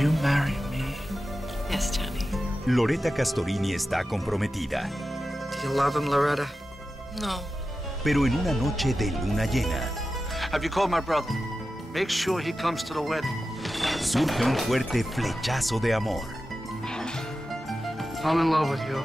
Will you marry me? Yes, Johnny. Loretta Castorini está comprometida, Do you love him, Loretta? No. pero en una noche de luna llena Have you called my brother? Make sure he comes to the wedding. surge un fuerte flechazo de amor. I'm in love with you.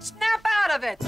Snap out of it!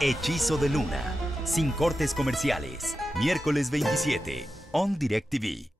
Hechizo de luna, sin cortes comerciales, miércoles 27, on DirecTV.